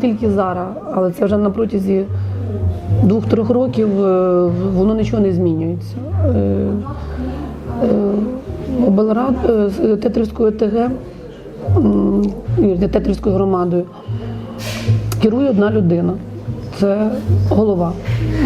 тільки зараз, але це вже на протязі двох-трьох років е, воно нічого не змінюється. Е, е, Облрад Тетрівською ТГ, Тетрівською громадою керує одна людина. Це голова.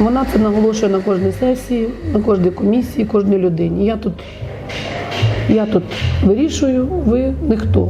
Вона це наголошує на кожній сесії, на кожній комісії, кожній людині. Я тут, я тут вирішую, ви ніхто.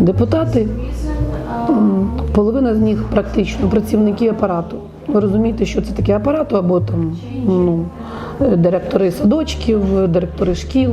Депутати, половина з них практично працівники апарату. Ви розумієте, що це таке апарату, або там ну, директори садочків, директори шкіл.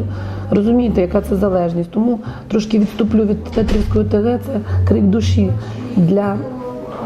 Розумієте, яка це залежність. Тому трошки відступлю від Тетрівської ТГ, це крик душі для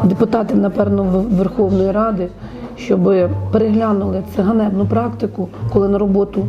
депутатів, напевно, Верховної Ради, щоб переглянули цю ганебну практику, коли на роботу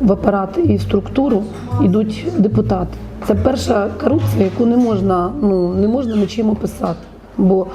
в апарат і в структуру йдуть депутати. Це перша корупція, яку не можна, ну, не можна нічим описати. Бо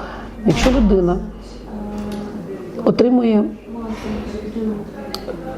якщо людина отримує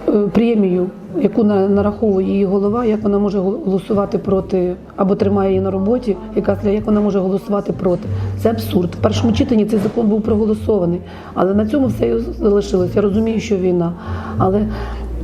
е, премію, яку нараховує її голова, як вона може голосувати проти або тримає її на роботі, яка як вона може голосувати проти. Це абсурд. В першому читанні цей закон був проголосований, але на цьому все і залишилось. Я розумію, що війна, але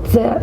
це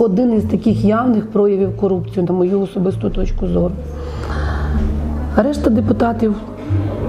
один із таких явних проявів корупції, на мою особисту точку зору. Решта депутатів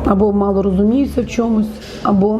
або мало розуміються в чомусь, або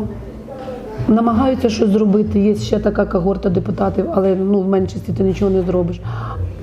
намагаються щось зробити. Є ще така когорта депутатів, але ну, в меншості ти нічого не зробиш.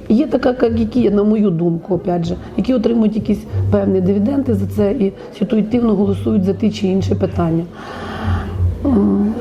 Є така, як які, на мою думку, опять же, які отримують якісь певні дивіденди за це і ситуативно голосують за ті чи інші питання.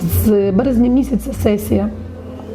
З березня місяця сесія,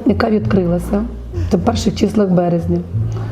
яка відкрилася, в перших числах березня.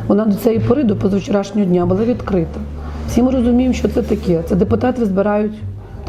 Вона до цієї пори, до позавчорашнього дня, була відкрита. Всі ми розуміємо, що це таке. Це депутати збирають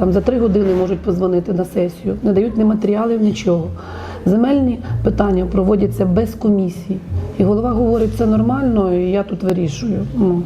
там за три години можуть позвонити на сесію, не дають ні матеріалів, нічого. Земельні питання проводяться без комісії. І голова говорить, це нормально, і я тут вирішую. Ну,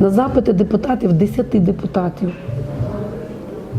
на запити депутатів, 10 депутатів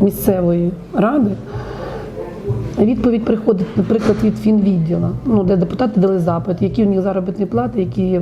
місцевої ради. Відповідь приходить, наприклад, від фінвідділа, ну, де депутати дали запит, які у них заробітні плати, які,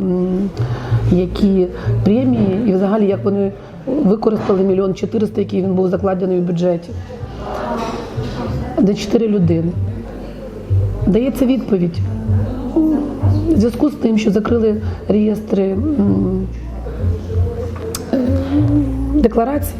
які премії, і взагалі як вони використали мільйон чотириста, який він був закладений в бюджеті. Де чотири людини. Дається відповідь. В зв'язку з тим, що закрили реєстри е, декларацій,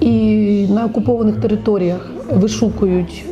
і на окупованих територіях вишукують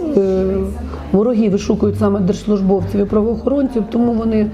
вороги, вишукують саме держслужбовців і правоохоронців, тому вони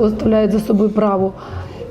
оставляють за собою право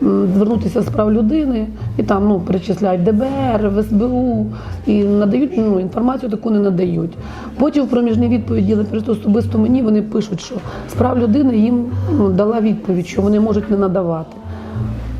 звернутися з прав людини і там ну, перечисляють ДБР, в СБУ і надають ну, інформацію, таку не надають. Потім в проміжній відповіді особисто мені вони пишуть, що з прав людини їм ну, дала відповідь, що вони можуть не надавати.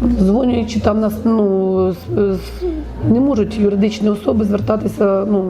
Дзвонюючи там нас ну не можуть юридичні особи звертатися ну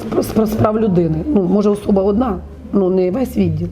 з пр- з пр- з прав людини. Ну може особа одна, ну не весь відділ.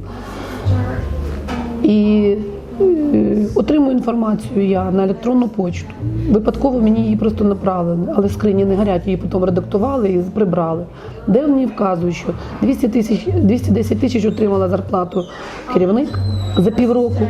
І е, отримую інформацію я на електронну почту. Випадково мені її просто направили, але скрині не горять, її потім редактували і прибрали. Де мені вказують, що 200 тисяч, 210 тисяч отримала зарплату керівник за півроку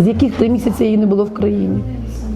з яких три місяці її не було в країні.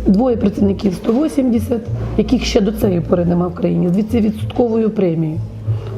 Двоє працівників 180, яких ще до цієї пори нема в країні, з 200% премією.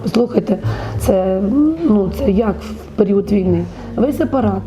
Послухайте, це, ну, це як в період війни? Весь апарат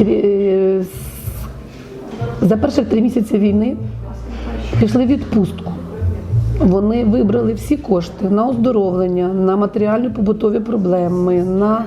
е, за перших три місяці війни пішли в відпустку. Вони вибрали всі кошти на оздоровлення, на матеріальні побутові проблеми, на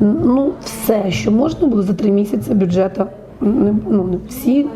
ну, все, що можна було за три місяці бюджету. Не- Ну, не всі,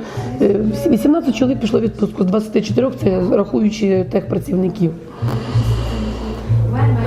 е, 18 чоловік пішло відпустку, з 24 це рахуючи техпрацівників.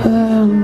Ем,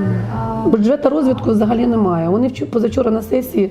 Бюджету розвитку взагалі немає. Вони вчо- позавчора на сесії,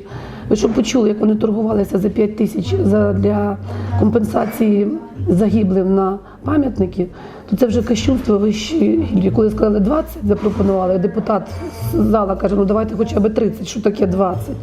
ви що почули, як вони торгувалися за 5 тисяч для компенсації загиблим на пам'ятники, то це вже кощунство вищі. Коли сказали 20, запропонували, депутат з зала каже, ну давайте хоча б 30, що таке 20.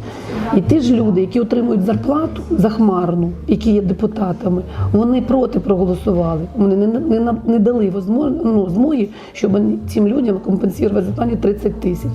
І ті ж люди, які отримують зарплату захмарну, які є депутатами, вони проти проголосували. Вони не, не, не, дали ну, змоги, щоб цим людям компенсувати зарплаті 30 тисяч.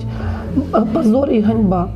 Позор і ганьба.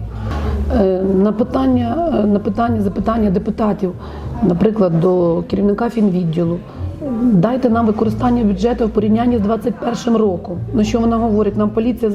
Е, На питання, на питання, запитання депутатів, наприклад, до керівника фінвідділу, Дайте нам використання бюджету в порівнянні з 21 роком. Ну що вона говорить? Нам поліція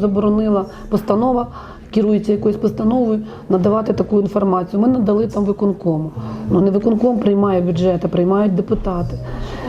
заборонила постанова, керується якоюсь постановою, надавати таку інформацію. Ми надали там виконкому. Ну не виконком приймає бюджет, а приймають депутати.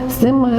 З цим е,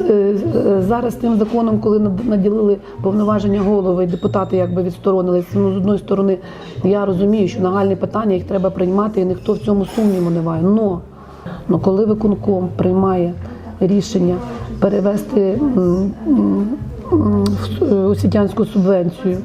е, е, зараз тим законом, коли над- наділили повноваження голови, депутати якби відсторонилися. Ну з одної сторони, я розумію, що нагальні питання їх треба приймати, і ніхто в цьому сумніву не має. Но Ну, коли виконком приймає рішення перевести освітянську субвенцію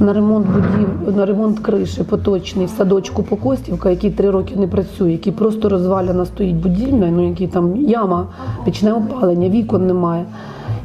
на ремонт будів, на ремонт криші поточний в садочку Покостівка, який три роки не працює, який просто розвалена стоїть будівля, ну який там яма, пічне опалення, вікон немає.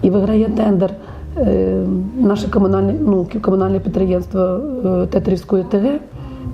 І виграє тендер е, наше комунальне, ну, комунальне підприємство е, Тетрівської ТГ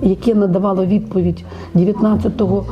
яке надавало відповідь 19-го,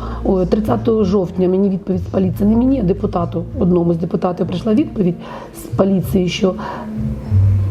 30 жовтня. Мені відповідь з поліції, не мені, а депутату. Одному з депутатів прийшла відповідь з поліції, що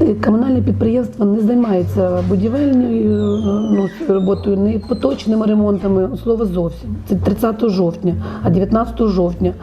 е, комунальне підприємство не займається будівельною е, ну, роботою, не поточними ремонтами. Слово зовсім. Це 30 жовтня, а 19 жовтня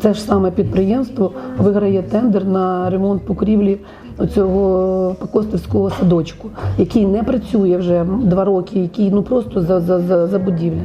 це ж саме підприємство виграє тендер на ремонт покрівлі цього Покостівського садочку, який не працює вже два роки, який ну просто за, за, за, за будівлю.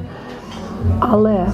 Але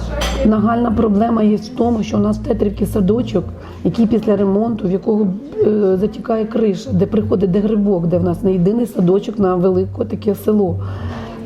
нагальна проблема є в тому, що у нас в Тетрівці садочок, який після ремонту, в якого е, затікає криша, де приходить де грибок, де в нас не єдиний садочок на велике таке село.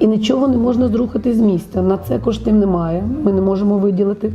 І нічого не можна зрухати з місця. На це коштів немає. Ми не можемо виділити.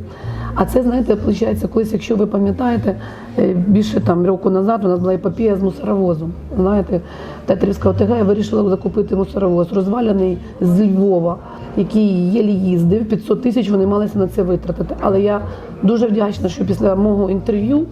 А це, знаєте, виходить, колись, якщо ви пам'ятаєте, е, більше там року назад у нас була епопія з мусоровозом. Знаєте, Тетрівська ОТГ вирішила закупити мусоровоз, розвалений з Львова, який єлі їздив. 500 тисяч вони малися на це витратити. Але я дуже вдячна, що після мого інтерв'ю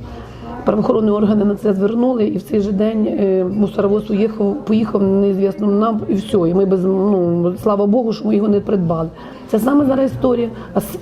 правоохоронні органи на це звернули, і в цей же день е, мусоровоз уїхав, поїхав неізвісно нам, і все. І ми без ну слава Богу, що ми його не придбали. Це саме зараз історія ос-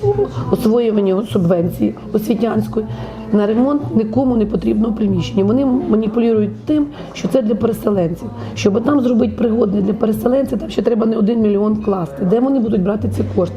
освоювання субвенції освітянської на ремонт нікому не потрібного приміщення. Вони маніпулюють тим, що це для переселенців. Щоб там зробити пригодне для переселенців, там ще треба не один мільйон вкласти. Де вони будуть брати ці кошти?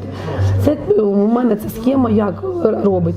Це е, у мене ця схема як робить.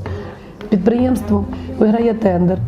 Підприємство виграє тендер.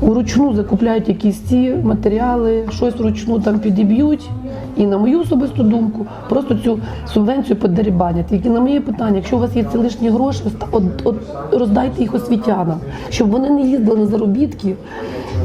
Уручну закупляють якісь ці матеріали, щось вручну там підіб'ють. І на мою особисту думку, просто цю субвенцію подерибанять. Тільки на моє питання, якщо у вас є ці лишні гроші, от, от, роздайте їх освітянам, щоб вони не їздили на заробітки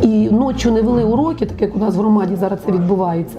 і ночі не вели уроки, так як у нас в громаді зараз це відбувається.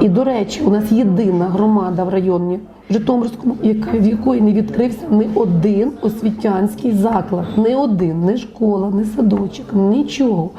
І до речі, у нас єдина громада в районі Житомирському, в якої не відкрився ні один освітянський заклад, не один, не школа, не садочок, нічого.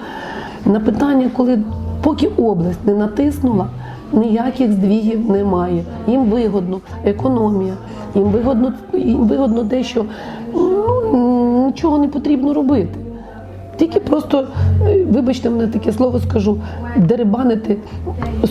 На питання, коли поки область не натиснула, ніяких здвігів немає. Їм вигодно економія, їм вигодно, їм вигодно те, що ну, нічого не потрібно робити. Тільки просто, е, вибачте мене таке слово скажу, дерибанити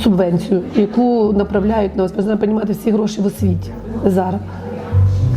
субвенцію, яку направляють на вас. ви знаєте, всі гроші в освіті зараз.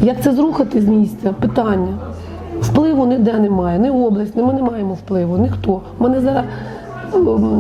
Як це зрухати з місця? Питання. Впливу ніде немає, ні область, ми не маємо впливу, ніхто. У мене зараз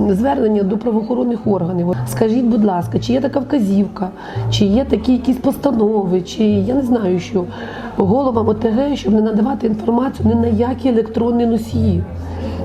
звернення до правоохоронних органів. Скажіть, будь ласка, чи є така вказівка, чи є такі якісь постанови, чи я не знаю, що головам ОТГ, щоб не надавати інформацію ні на які електронні носії.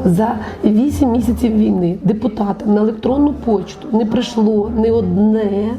За 8 місяців війни депутатам на електронну почту не прийшло ні одне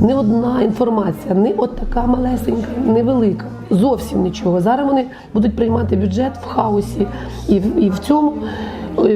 не одна інформація, не от така малесенька, невелика, зовсім нічого. Зараз вони будуть приймати бюджет в хаосі і в, і в цьому,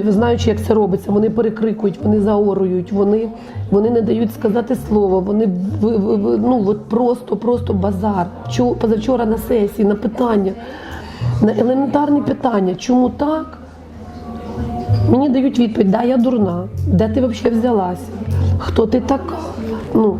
знаючи, як це робиться, вони перекрикують, вони заорують, вони, вони не дають сказати слово, вони ви- ну, от просто, просто базар. Вчо- Позавчора на сесії, на питання, на елементарні питання, чому так? Мені дають відповідь, да, я дурна, де ти взагалі взялася? Хто ти така? Ну,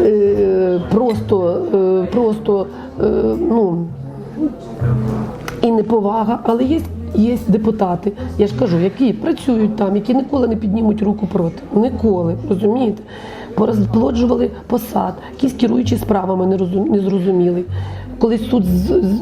е, просто, е, просто, е, ну, і неповага, але є, є депутати, я ж кажу, які працюють там, які ніколи не піднімуть руку проти. Ніколи, розумієте? Порозплоджували посад, якісь керуючі справами не не зрозуміли. Колись суд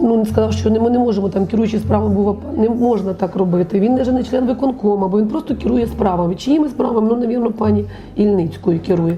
ну, сказав, що ми не можемо там керуючі справами був не можна так робити. Він навіть не член виконкома, бо він просто керує справами. Чиїми справами? Ну, навірно, пані Ільницькою керує.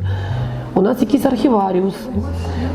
У нас якісь архіваріуси,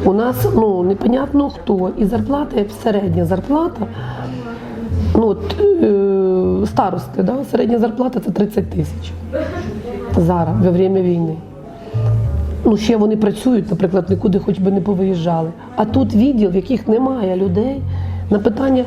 у нас ну непонятно хто. І зарплата, середня зарплата Ну от е, старости, да? середня зарплата це 30 тисяч зараз, во время війни. Ну, ще вони працюють, наприклад, нікуди хоч би не повиїжджали. А тут відділ, в яких немає людей. На питання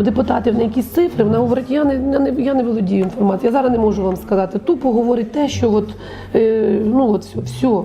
депутатів на якісь цифри, вона говорить, я не, я не, я не володію інформацією, я зараз не можу вам сказати. Тупо говорить те, що от, е, ну, от все, все.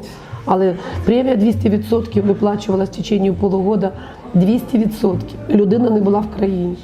Але премія 200% виплачувалась в течение полугода. 200%. Людина не була в країні.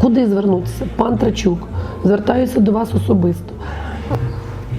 Куди звернутися? Пан Трачук, звертаюся до вас особисто.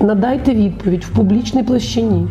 Надайте відповідь в публічній площині.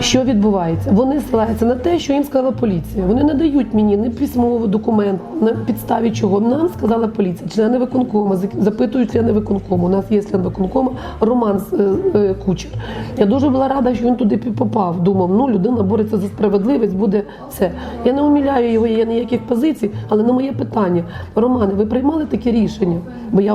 Що відбувається? Вони ссилаються на те, що їм сказала поліція. Вони не дають мені ні письмовий документ, на підставі чого. Нам сказала поліція, члени виконкому, запитують члени виконкому. У нас є член виконкому Роман е, е, Кучер. Я дуже була рада, що він туди попав. Думав, ну людина бореться за справедливість, буде все. Я не уміляю його, є ніяких позицій, але на моє питання, Романе, ви приймали таке рішення? Бо я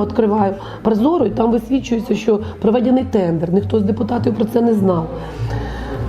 відкриваю прозоро, і там висвічується, що проведений тендер. Ніхто з депутатів про це не знав.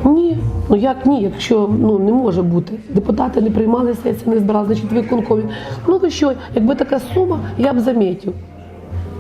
Ні, ну як ні, якщо ну не може бути. Депутати не приймали сесії, не збирали, значить виконкомі. Ну ви що, якби така сума, я б замітив.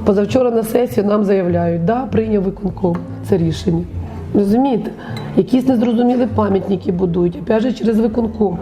Позавчора на сесії нам заявляють, да, прийняв виконком це рішення. Розумієте? Якісь незрозумілі пам'ятники будують, опять же через виконком.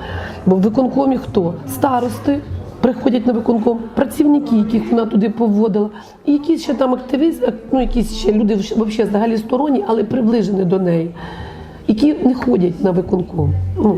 Бо в виконкомі хто? Старости приходять на виконком, працівники, яких вона туди поводила, і якісь ще там активісти, ну якісь ще люди взагалі сторонні, але приближені до неї, які не ходять на виконком. Ну,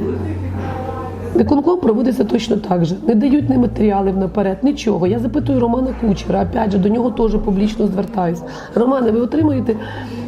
Виконком проводиться точно так же. Не дають ні матеріалів наперед, нічого. Я запитую Романа Кучера, опять же, до нього теж публічно звертаюся. Романе, ви отримуєте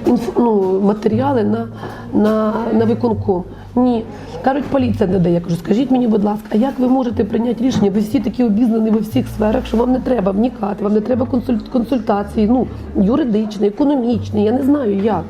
інф... ну, матеріали на, на, на виконком? Ні. Кажуть, поліція не дає. Я кажу, скажіть мені, будь ласка, а як ви можете прийняти рішення? Ви всі такі обізнані во всіх сферах, що вам не треба вникати, вам не треба консуль- консультації, ну, юридичні, економічні, я не знаю як.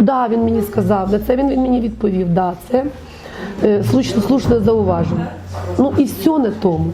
Да, він мені сказав, на це він, він мені відповів. Да, це е, слушне, слушне зауваження. Ну і все на тому.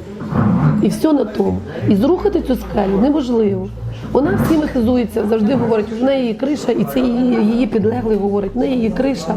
І все на тому. І зрухати цю скелю неможливо. Вона всіми хизується, завжди говорить, в неї криша, і це її, її підлеглий говорить, в неї є криша,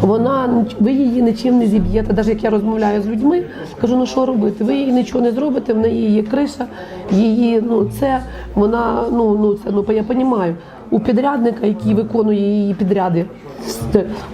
вона ви її нічим не зіб'єте. Навіть як я розмовляю з людьми, кажу, ну що робити? Ви їй нічого не зробите, в неї є криша, її, ну це вона, ну, ну це ну я розумію. У підрядника, який виконує її підряди,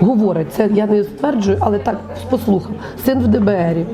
говорить, це я не стверджую, але так послухав. Син в ДБРі.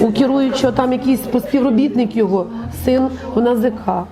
У керуючого там якийсь співробітник його, син в НАЗК,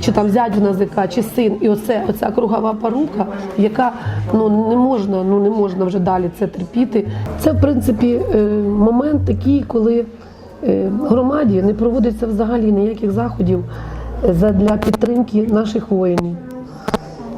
чи там зять в НАЗК, чи син. І оце, оця кругова порука, яка ну не можна, ну не можна вже далі це терпіти. Це в принципі е, момент такий, коли е, громаді не проводиться взагалі ніяких заходів е, задля підтримки наших воїнів.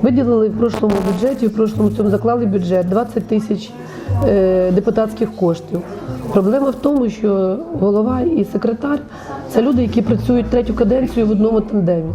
Виділили в прошлому бюджеті, в прошлому цьому заклали бюджет 20 тисяч депутатських коштів. Проблема в тому, що голова і секретар це люди, які працюють третю каденцію в одному тандемі.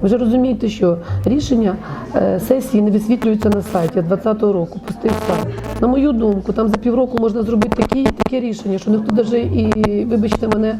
Ви вже розумієте, що рішення е, сесії не висвітлюються на сайті 2020 року, пустий сайт. На мою думку, там за півроку можна зробити такі, таке рішення, що ніхто навіть і, вибачте мене,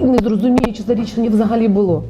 не зрозуміє, чи це рішення взагалі було.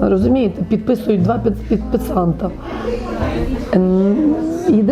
Розумієте, підписують два підписанта.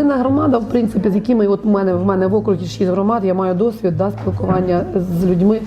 Єдина громада, в принципі, з якими от в мене в мене в округі шість громад, я маю досвід да, спілкування з людьми.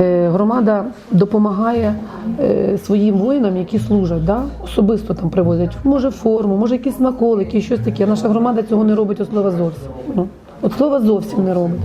Е, Громада допомагає е, своїм воїнам, які служать, да, особисто там привозять, може форму, може якісь смаколики, щось таке. Наша громада цього не робить от слова зовсім. Ну, от слова зовсім не робить.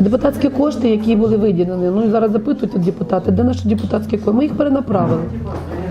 Депутатські кошти, які були виділені, ну і зараз запитують депутати, де наші депутатські кошти? Ми їх перенаправили.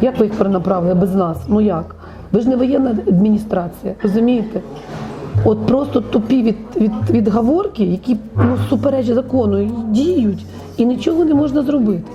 Як ви їх перенаправили без нас? Ну як? Ви ж не воєнна адміністрація, розумієте? От просто тупі від, від, відговорки, які ну, супереч закону діють, і нічого не можна зробити.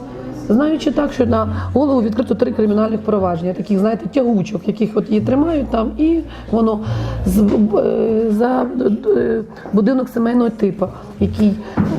Знаючи так, що на голову відкрито три кримінальних провадження, таких, знаєте, тягучок, яких от її тримають там, і воно з, е, за е, будинок сімейного типу, який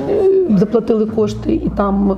е, заплатили кошти, і там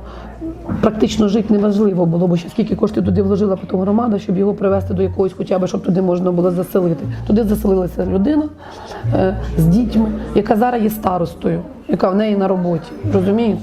практично жити неможливо було, бо ще скільки коштів туди вложила потім громада, щоб його привезти до якогось, хоча б щоб туди можна було заселити. Туди заселилася людина е, з дітьми, яка зараз є старостою, яка в неї на роботі. Розумієте?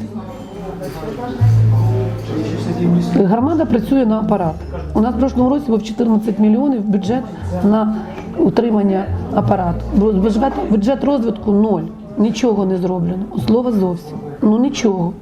Громада працює на апарат. У нас в прошлому році був 14 мільйонів бюджет на утримання апарату. Бюджет, бюджет розвитку ноль. Нічого не зроблено. Слова зовсім. Ну нічого.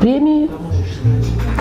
Премії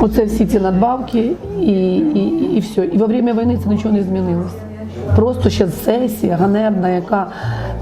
Оце всі ці надбавки і, і, і все. І во время війни це нічого не змінилося. Просто ще сесія ганебна, яка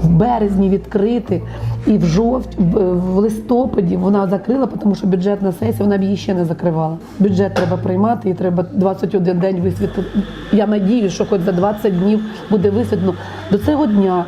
в березні відкрити, і в жовтні, в, листопаді вона закрила, тому що бюджетна сесія, вона б її ще не закривала. Бюджет треба приймати, і треба 21 день висвітлити. Я надію, що хоч за 20 днів буде висвітлено. До цього дня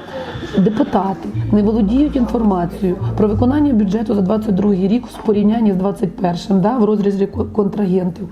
депутати не володіють інформацією про виконання бюджету за 22 рік в порівнянні з 21 да, в розрізі контрагентів.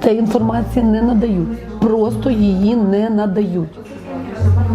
Та інформації не надають, просто її не надають.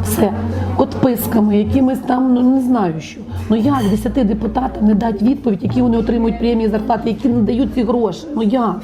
Все. Отписками, якимись там, ну не знаю що. Ну як 10 депутатам не дати відповідь, які вони отримують премії зарплати, які не дають ці гроші? Ну як?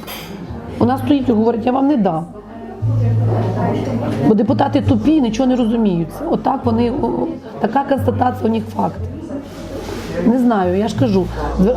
Вона стоїть і говорить, я вам не дам. Бо депутати тупі, нічого не розуміються. Отак вони, така констатація у них факт. Не знаю, я ж кажу.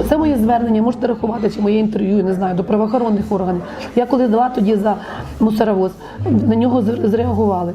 Це моє звернення, можете рахувати, чи моє інтерв'ю, не знаю, до правоохоронних органів. Я коли дала тоді за мусоровоз, на нього зреагували.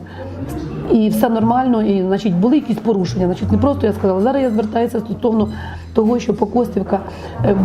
І все нормально, і значить були якісь порушення. Значить, не просто я сказала. Зараз я звертаюся стосовно того, що Покостівка е,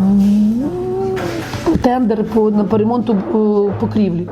тендер по, на- по ремонту е, покрівлі.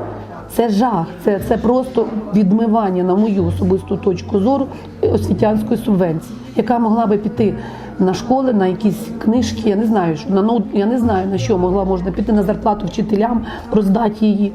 Це жах, це, це просто відмивання, на мою особисту точку зору, освітянської субвенції, яка могла би піти на школи, на якісь книжки. Я не знаю, що на ноут, я не знаю на що могла можна піти на зарплату вчителям, роздати її.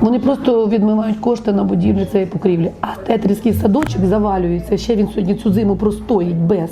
Вони просто відмивають кошти на будівлі цієї покрівлі. А тетрівський садочок завалюється. Ще він сьогодні цю зиму простоїть без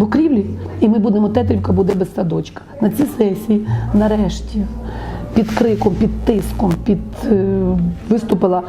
покрівлі, і ми будемо тетрівка буде без садочка. На цій сесії, нарешті, під криком, під тиском, під е, виступила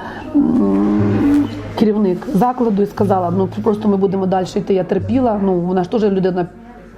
керівник закладу і сказала: ну просто ми будемо далі йти. Я терпіла. Ну вона ж теж людина.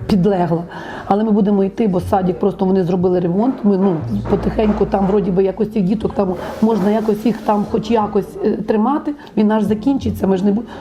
Підлегла, але ми будемо йти, бо садик просто вони зробили ремонт. Ми ну потихеньку там, вроді би, якось цих діток там можна якось їх там, хоч якось е, тримати. Він наш закінчиться. Ми ж не будемо.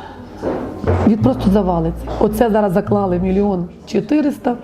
Він просто завалиться. Оце зараз заклали мільйон чотириста.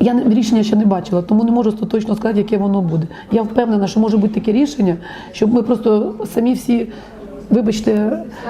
Я рішення ще не бачила, тому не можу точно сказати, яке воно буде. Я впевнена, що може бути таке рішення, щоб ми просто самі всі. Вибачте,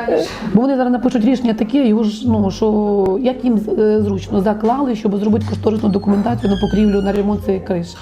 е, бо вони зараз напишуть рішення таке, його ж ну що як їм е, зручно заклали, щоб зробити кошторисну документацію на покрівлю на ремонт цієї криші.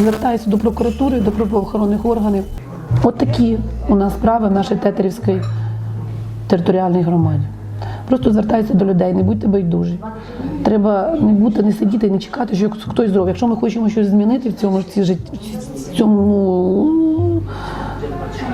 Звертаюся до прокуратури, до правоохоронних органів. От такі у нас справи в нашій тетерівській територіальній громаді. Просто звертаюся до людей, не будьте байдужі. Треба не бути, не сидіти не чекати, що хтось зробить. Якщо ми хочемо щось змінити в цьому житті, в цьому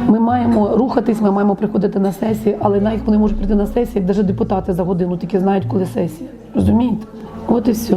ми маємо рухатись, ми маємо приходити на сесії, але навіть вони можуть прийти на сесії, навіть депутати за годину тільки знають, коли сесія. Розумієте? От і все.